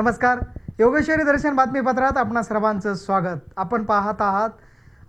नमस्कार. योगेश्वरी दर्शन बातमीपत्रात आपणा सर्वांचं स्वागत. आपण पाहत आहात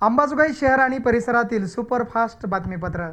अंबाजोगाई शहर आणि परिसरातील सुपरफास्ट बातमीपत्र.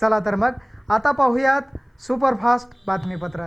चला तर मग आता पाहूयात सुपरफास्ट बातमीपत्र.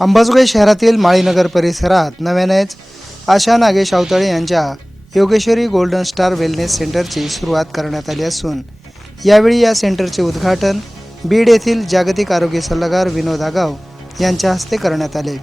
अंबाजोगाई शहरातील माळीनगर परिसरात नव्यानेच आशा नागेश अवतळे यांच्या योगेश्वरी गोल्डन स्टार वेलनेस सेंटरची सुरुवात करण्यात आली असून यावेळी या सेंटरचे उद्घाटन बीड येथील जागतिक आरोग्य सल्लागार विनोद आगाव यांच्या हस्ते करण्यात आले.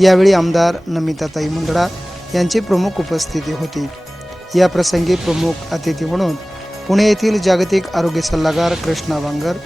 यावेळी आमदार नमिताताई मुंदडा यांची प्रमुख उपस्थिती होती. या प्रसंगी प्रमुख अतिथी म्हणून पुणे येथील जागतिक आरोग्य सल्लागार कृष्णा वांगर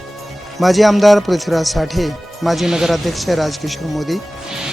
माजी आमदार पृथ्वीराज साठे माजी नगराध्यक्ष राजकिशोर मोदी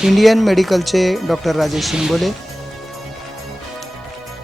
इंडियन मेडिकलचे डॉक्टर राजेश शिंगोले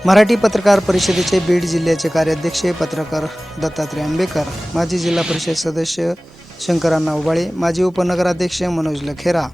मराठी पत्रकार परिषदेचे बीड जिल्ह्याचे कार्याध्यक्ष पत्रकार दत्तात्रय आंबेकर माजी जिल्हा परिषद सदस्य शंकरांना उबाळे माजी उपनगराध्यक्ष मनोज लखेरा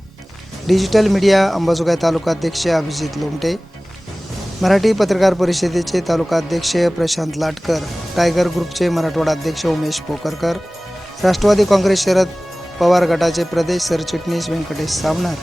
डिजिटल मीडिया अंबाजोगाई तालुकाध्यक्ष अभिजित लोमटे मराठी पत्रकार परिषदेचे तालुकाध्यक्ष प्रशांत लाटकर टायगर ग्रुपचे मराठवाडा अध्यक्ष उमेश पोकरकर राष्ट्रवादी काँग्रेस शरद पवार गटाचे प्रदेश सरचिटणीस व्यंकटेश सावणार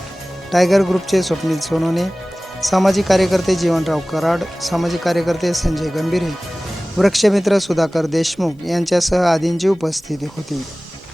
टायगर ग्रुपचे स्वप्नील सोनोने सामाजिक कार्यकर्ते जीवनराव कराड सामाजिक कार्यकर्ते संजय गंभीरे वृक्षमित्र सुधाकर देशमुख यांच्यासह आदींची उपस्थिती होती.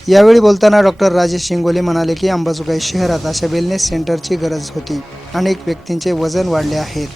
यावेळी बोलताना डॉक्टर राजेश शिंगोले म्हणाले की अंबाजोगाई शहरात अशा वेलनेस सेंटरची गरज होती. अनेक व्यक्तींचे वजन वाढले आहेत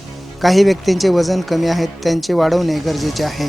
काही व्यक्तींचे वजन कमी आहेत त्यांचे वाढवणे गरजेचे आहे.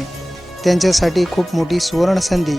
त्यांच्यासाठी खूप मोठी सुवर्ण संधी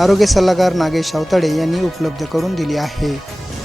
आरोग्य सल्लागार नागेश आवतडे यांनी उपलब्ध करून दिली आहे.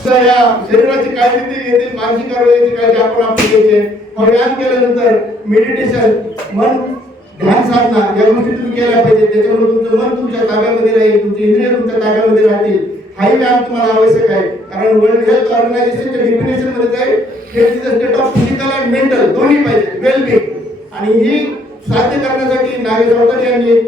शरीराची काळजी मानसिक आरोग्याची काळजी आपण आपली घ्यायची केल्यानंतर मेडिटेशन मन ध्यान साधना या गोष्टी तुम्ही केल्या पाहिजे. त्याच्यामुळे तुमचं मन तुमच्या ताब्यामध्ये राहील तुमचे इंद्रिय तुमच्या ताब्यामध्ये राहतील. हाही व्यायाम तुम्हाला आवश्यक आहे. कारण वर्ल्ड हेल्थ ऑर्गनायझेशनच्या डिफिनेशनमध्ये काय health is state of physical and mental दोन्ही पाहिजे वेलबिंग आणि ही साध्य करण्यासाठी नागेश अवतार यांनी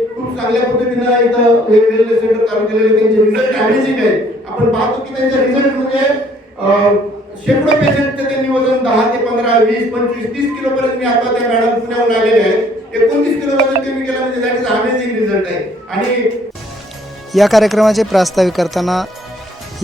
खूप चांगल्या पद्धतीनं इथं हे वेलनेस सेंटर चालू केलेले. त्यांचे रिझल्ट अमेझिंग आहे आपण पाहतो की त्यांचे रिझल्ट म्हणजे शेकडो पेशंटचं त्यांनी वजन दहा ते पंधरा वीस पंचवीस तीस किलो पर्यंत मी आता त्या मॅडम पुण्याहून आलेले आहेत. एकोणतीस किलो वजन कमी केलं म्हणजे दॅट इज अमेझिंग रिझल्ट आहे. आणि या कार्यक्रमाचे प्रास्ताविक करताना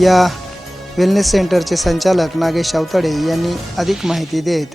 या वेलनेस सेंटरचे संचालक नागेश आवतडे यांनी अधिक माहिती देत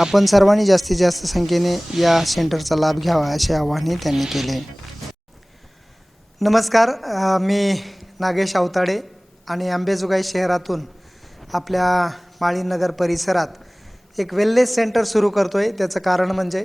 आपण सर्वांनी जास्तीत जास्त संख्येने या सेंटरचा लाभ घ्यावा असे आवाहनही त्यांनी केले. नमस्कार मी नागेश आवताडे आणि आंबेजोगाई शहरातून आपल्या माळीनगर परिसरात एक वेलनेस सेंटर सुरू करतो आहे त्याचं कारण म्हणजे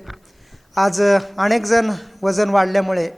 आज अनेकजण वजन वाढल्यामुळे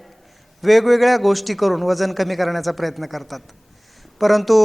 वेगवेगळ्या गोष्टी करून वजन कमी करण्याचा प्रयत्न करतात. परंतु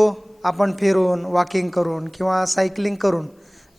आपण फिरून वॉकिंग करून किंवा सायकलिंग करून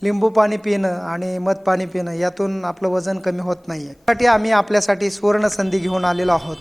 लिंबू पाणी पिणं आणि मध पाणी पिणं यातून आपलं वजन कमी होत नाही आहे त्यासाठी आम्ही आपल्यासाठी सुवर्ण संधी घेऊन आलेलो आहोत.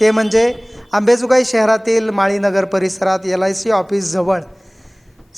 ते म्हणजे आंबेजोगाई शहरातील माळीनगर परिसरात एल आय सी ऑफिसजवळ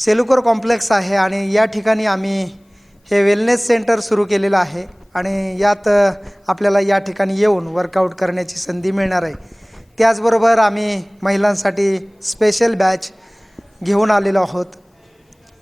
सेलुकोर कॉम्प्लेक्स आहे आणि या ठिकाणी आम्ही हे वेलनेस सेंटर सुरू केलेलं आहे. आणि यात आपल्याला या ठिकाणी येऊन वर्कआउट करण्याची संधी मिळणार आहे. त्याचबरोबर आम्ही महिलांसाठी स्पेशल बॅच घेऊन आलेलो आहोत.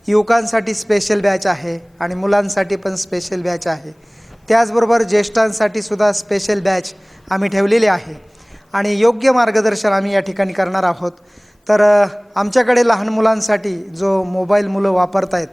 युवकांसाठी स्पेशल बॅच आहे आणि मुलांसाठी पण स्पेशल बॅच आहे. त्याचबरोबर ज्येष्ठांसाठी सुद्धा स्पेशल बॅच आम्ही ठेवलेली आहे. आणि योग्य मार्गदर्शन आम्ही या ठिकाणी करणार आहोत. तर आमच्याकडे लहान मुलांसाठी जो मोबाईल मुलं वापरत आहेत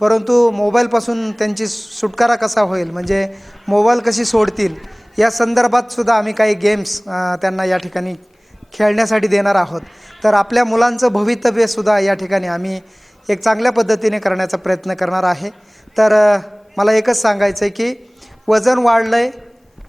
परंतु मोबाईलपासून त्यांची सुटकारा कसा होईल? म्हणजे मोबाईल कशी सोडतील? या संदर्भात सुद्धा आम्ही काही गेम्स त्यांना या ठिकाणी खेळण्यासाठी देणार आहोत. तर आपल्या मुलांचं भवितव्यसुद्धा या ठिकाणी आम्ही एक चांगल्या पद्धतीने करण्याचा प्रयत्न करणार आहे. तर मला एकच सांगायचं आहे की वजन वाढलं आहे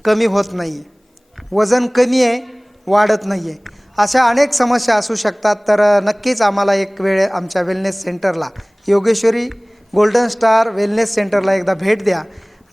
कमी होत नाही आहे वजन कमी आहे वाढत नाही आहे अशा अनेक समस्या असू शकतात तर नक्कीच आम्हाला एक वेळ आमच्या वेलनेस सेंटरला योगेश्वरी गोल्डन स्टार वेलनेस सेंटरला एकदा भेट द्या.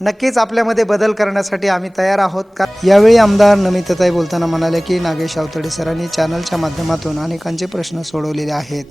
नक्कीच आपल्यामध्ये बदल करण्यासाठी आम्ही तयार आहोत. का यावेळी आमदार नमिताताई बोलताना म्हणाले की नागेश अवतडे सरांनी चॅनलच्या माध्यमातून अनेकांचे प्रश्न सोडवलेले आहेत.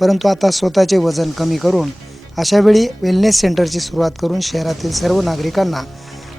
परंतु आता स्वतःचे वजन कमी करून अशावेळी वेलनेस सेंटरची सुरुवात करून शहरातील सर्व नागरिकांना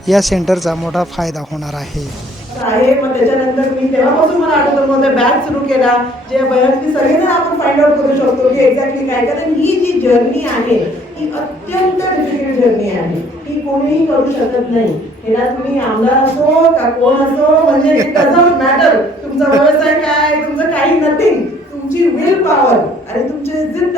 या सेंटरचा मोठा फायदा होणार आहे. आहे मग त्याच्यानंतर मी तेव्हापासून मला आठवतं मग बॅच सुरू केला. जे वयातली सगळेजण आपण फाइंड आउट करू शकतो की एक्झॅक्टली काय. कारण ही जी जर्नी आहे ही अत्यंत डिफिकल्ट जर्नी आहे. ती कोणीही करू शकत नाही. हिला तुम्ही आमदार असो का कोण असो म्हणजे डझंट मॅटर तुमचा व्यवसाय काय तुमचं काही नथिंग तुमची विल पॉवर आणि तुमची जिद्द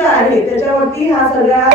आहे. त्याच्यावरती हा सगळा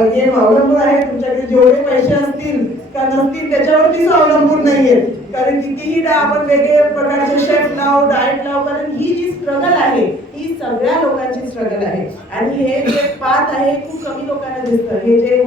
अगेन अवलंबून आहे तुमच्याकडे जेवढे पैसे असतील का नसतील त्याच्यावरतीच अवलंबून नाहीये. कारण कितीही आपण वेगळे प्रकारचे शेफ लाव डाएट लाव कारण ही जी स्ट्रगल आहे ही सगळ्या लोकांची स्ट्रगल आहे. आणि हे जे पात आहे खूप कमी लोकांना दिसतं. हे जे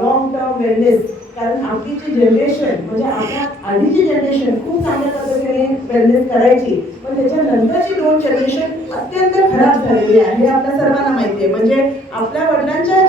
लॉंग टर्म वेलनेस कारण आपली जी जनरेशन म्हणजे आपल्या आधीची जनरेशन खूप चांगल्या पद्धतीने वेलनेस करायची. पण त्याच्यानंतरची दोन जनरेशन अत्यंत खराब झालेली आहे. हे आपल्या सर्वांना माहिती आहे. म्हणजे आपल्या वडिलांच्या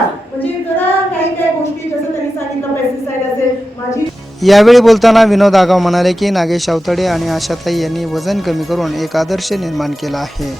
म्हणजे जरा काही काही गोष्टी जसं त्यांनी सांगितलं पेस्टिसाइड असेल माझी यावेळी बोलताना विनोद आगाव म्हणाले की नागेश अवतडे आणि आशाताई यांनी वजन कमी करून एक आदर्श निर्माण केला आहे.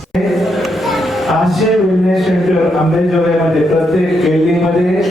आशय वेलनेस सेंटर अंबेजोगाईमध्ये प्रत्येक बिल्डिंगमध्ये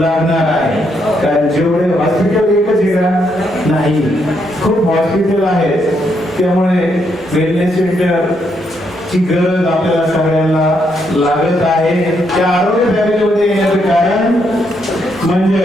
लागणार आहे. कारण जेवढे हॉस्पिटल एकच आहे का नाही खूप हॉस्पिटल आहेत. त्यामुळे वेलनेस सेंटर ची गरज आपल्याला सगळ्यांना लागत आहे. त्या आरोग्य फॅमिलीमध्ये येण्याचं कारण म्हणजे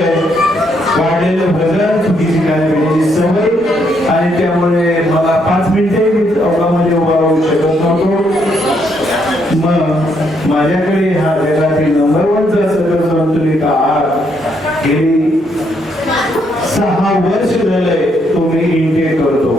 वाढलेलं भजन चुकीची खाण्याची सवय. आणि त्यामुळे मला पाच मिनिटे मी चौकामध्ये उभा राहू शकत नव्हतो. मग माझ्याकडे हा जगातील नंबर वनचा सगळं संतुलित आहार गेली सहा वर्ष झाले तो मी इंटेक करतो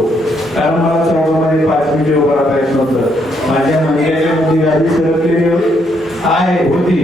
कारण मला चौकामध्ये पाच मिनिटे उभा राहता येत नव्हतं माझ्या मंदिराच्या मध्ये गाडी सरकलेली आहे होती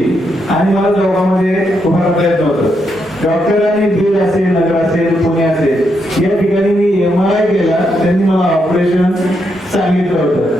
आणि मला चौकामध्ये उभा राहता येत डॉक्टर आणि बीड असेल नगर असेल पुणे असेल या ठिकाणी मी एम आर आय केला त्यांनी मला ऑपरेशन सांगितलं होतं.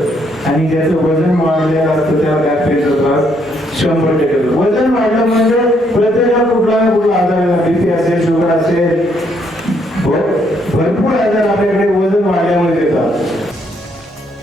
आणि ज्याचं वजन वाढलेलं असतं त्याला त्रास शंभर टक्के वजन वाढलं म्हणजे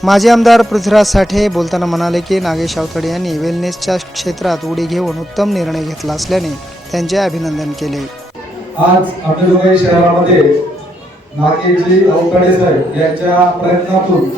माजी आमदार पृथ्वीराज साठे बोलताना म्हणाले की नागेश अवतडे यांनी वेलनेसच्या क्षेत्रात उडी घेऊन उत्तम निर्णय घेतला असल्याने त्यांचे अभिनंदन केले. आज अंबेजोगाई शहरामध्ये नागेशजी अवकडे साहेब यांच्या प्रयत्नातून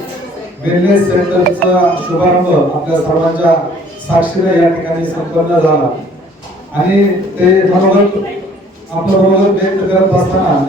वेलनेस सेंटरचा शुभारंभ आपल्या सर्वांच्या साक्षीने या ठिकाणी संपन्न झाला. आणि ते मनोगत आपलं मनोगत व्यक्त करत असताना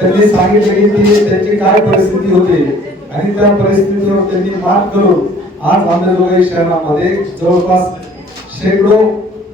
त्यांनी सांगितले की त्यांची काय परिस्थिती होती आणि त्या परिस्थितीवर त्यांनी मात करून आज अंबेजोगाई शहरामध्ये जवळपास शेकडो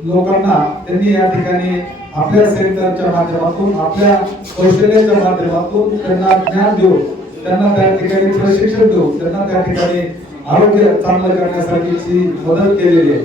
लोकांना त्यांनी या ठिकाणी आपल्या सेंटरच्या माध्यमातून आपल्या कौशल्याच्या माध्यमातून त्यांना ज्ञान देऊन त्यांना त्या ठिकाणी प्रशिक्षण देऊन त्यांना त्या ठिकाणी आरोग्य चांगलं करण्यासाठीची मदत केलेली आहे.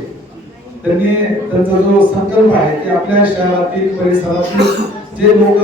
त्यांनी त्यांचा जो संकल्प आहे की आपल्या शहरातील परिसरातील जे लोक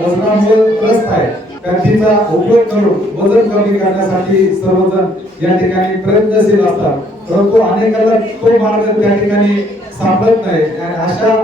वजनामुळे त्रस्त आहेत त्यांचा उपयोग करून वजन कमी करण्यासाठी सर्वजण या ठिकाणी प्रयत्नशील असतात. परंतु अनेकांना तो मार्ग त्या ठिकाणी सापडत नाही. आणि अशा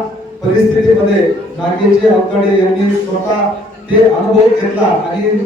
परिस्थितीमध्ये नागेशजी अवकडे यांनी स्वतः ते अनुभव घेतला आणि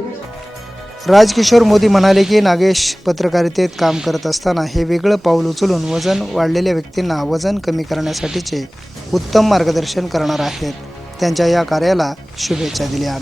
राजकिशोर मोदी म्हणाले की नागेश पत्रकारितेत काम करत असताना हे वेगळं पाऊल उचलून वजन वाढलेल्या व्यक्तींना वजन कमी करण्यासाठीचे उत्तम मार्गदर्शन करणार आहेत. त्यांच्या या कार्याला शुभेच्छा दिल्या.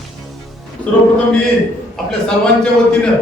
सर्वप्रथम मी आपल्या सर्वांच्या वतीनं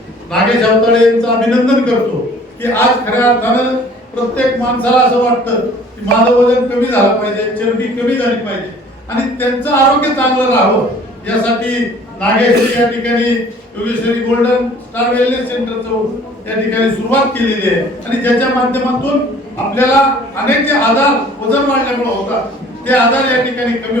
नागेश अवताळे यांचं अभिनंदन करतो की आज खऱ्या अर्थानं प्रत्येक माणसाला असं वाटतं की माझं वजन कमी झालं पाहिजे चरबी कमी झाली पाहिजे आणि त्यांचं आरोग्य चांगलं राहावं. यासाठी नागेश या ठिकाणी योगेश्वरी गोल्डन स्टार वेलनेस सेंटरचं या ठिकाणी सुरुवात केलेली आहे. आणि ज्याच्या माध्यमातून आपल्याला अनेक जे आजार वजन वाढल्यामुळे होतात ते आजार या ठिकाणी कमी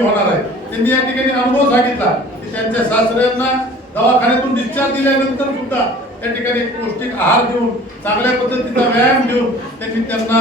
होणार आहे त्यांनी या ठिकाणी अनुभव सांगितला की त्यांच्या सासऱ्यांना दवाखान्यातून डिस्चार्ज दिल्यानंतर सुद्धा त्या ठिकाणी पौष्टिक आहार देऊन चांगल्या पद्धतीचा व्यायाम देऊन त्यांनी त्यांना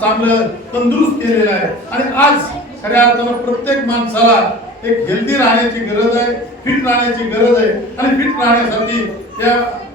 चांगलं तंदुरुस्त केलेलं आहे. आणि आज खऱ्या अर्थानं प्रत्येक माणसाला एक हेल्दी राहण्याची गरज आहे फिट राहण्याची गरज आहे. आणि फिट राहण्यासाठी त्या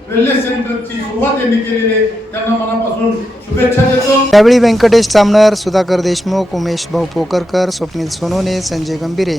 वेलनेस सेंटरची सुरुवात त्यांनी केलेली आहे. त्यांना मनापासून शुभेच्छा देतो. यावेळी व्यंकटेश चामनर सुधाकर देशमुख उमेश भाऊ पोकरकर स्वप्नील सोनोने संजय गंभीरे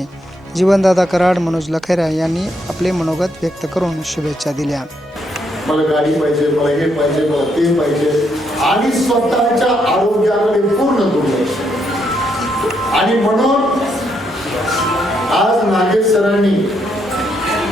जीवनदादा कराड मनोज लखेरा यांनी आपले मनोगत व्यक्त करून शुभेच्छा दिल्या. मला गाडी पाहिजे मला हे पाहिजे मला ते पाहिजे. आणि स्वतःच्या आरोग्याकडे पूर्ण दुर्लक्ष. आणि म्हणून आज नागेश सरांनी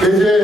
ते जे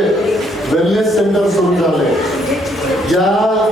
वेलनेस सेंटर सुरू झालंय या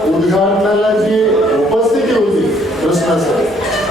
उद्घाटनाला जी उपस्थिती होती कृष्णा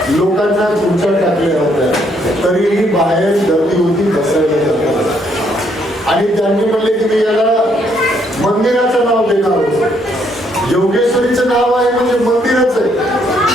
लोकांना खुर्च्या टाकल्या होत्या. तरीही बाहेर गर्दी होती बसायला जागा आणि त्यांनी म्हणले की मी याला मंदिराचं नाव देणार होतो. योगेश्वरीचं नाव आहे म्हणजे मंदिरच आहे.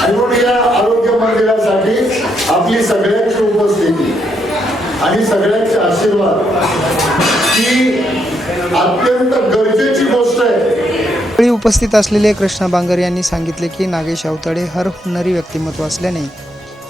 आणि म्हणून या आरोग्य मंदिरासाठी आपली सगळ्यांची उपस्थिती आणि सगळ्यांचे आशीर्वाद ही अत्यंत गरजेची गोष्ट आहे. वेळी उपस्थित असलेले कृष्णा बांगर यांनी सांगितले की नागेश अवतडे हर हुनरी व्यक्तिमत्व असल्याने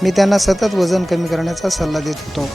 मी त्यांना सतत वजन कमी करण्याचा सल्ला देत होतो.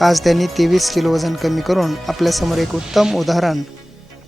आज त्यांनी तेवीस किलो वजन कमी करून आपल्यासमोर एक उत्तम उदाहरण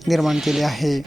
निर्माण केले आहे.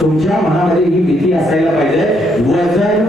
तुमच्या मनामध्ये ही भीती असायला पाहिजे. वजन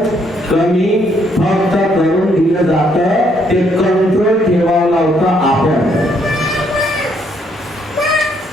कमी फक्त करून दिलं जातं. ते कंट्रोल ठेवावं लागतं आपण.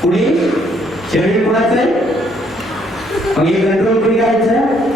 कुणी? शरीर कुणाचं आहे? मग हे कंट्रोल कुणी करायचं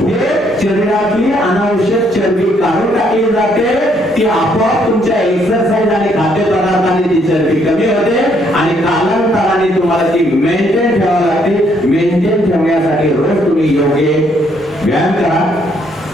हे शरीरातली अनावश्यक चरबी काढून टाकली जाते. ती आपोआप तुमच्या एक्सरसाइज आणि खाद्यपदार्थाने ती चरबी कमी होते आणि कालांतराने तुम्हाला ती मेंटेन ठेवावी लागते. मेंटेन ठेवण्यासाठी रोज तुम्ही योग्य व्यायाम करा.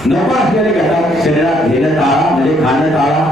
नको असलेले घटक शरीरात घेणं टाळा म्हणजे खाणं टाळा.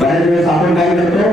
बऱ्याच वेळेस आपण काय करतो?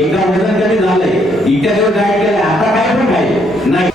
एकदा वजन कमी झालंय? इतक्या दिवस डाएट केलं आता काय पण नाही.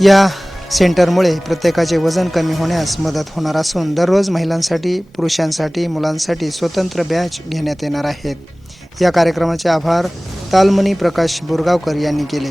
या सेंटरमुळे प्रत्येकाचे वजन कमी होण्यास मदत होणार असून दररोज महिलांसाठी पुरुषांसाठी मुलांसाठी स्वतंत्र बॅच घेण्यात येणार आहेत. या कार्यक्रमाचे आभार तालमणी प्रकाश बोरगावकर यांनी केले.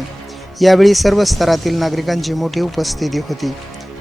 यावेळी सर्व स्तरातील नागरिकांची मोठी उपस्थिती होती.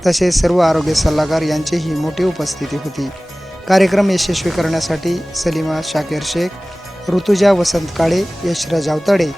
तसेच सर्व आरोग्य सल्लागार यांचीही मोठी उपस्थिती होती. कार्यक्रम यशस्वी करण्यासाठी सलीमा शाकेर शेख ऋतुजा वसंत काळे यशराज आवताडे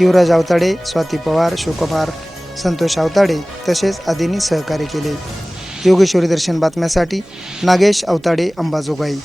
युवराज आवताडे स्वाती पवार शिवकुमार संतोष आवताडे तसेच आदींनी सहकार्य केले. योगेश्वरी दर्शन बातम्यासाठी नागेश अवताडे अंबाजोगाई.